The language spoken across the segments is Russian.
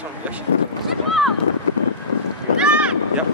Хорошо, я сейчас. Я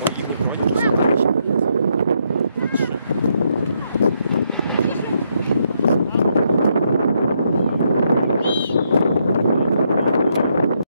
Ой, їх не пройдуть.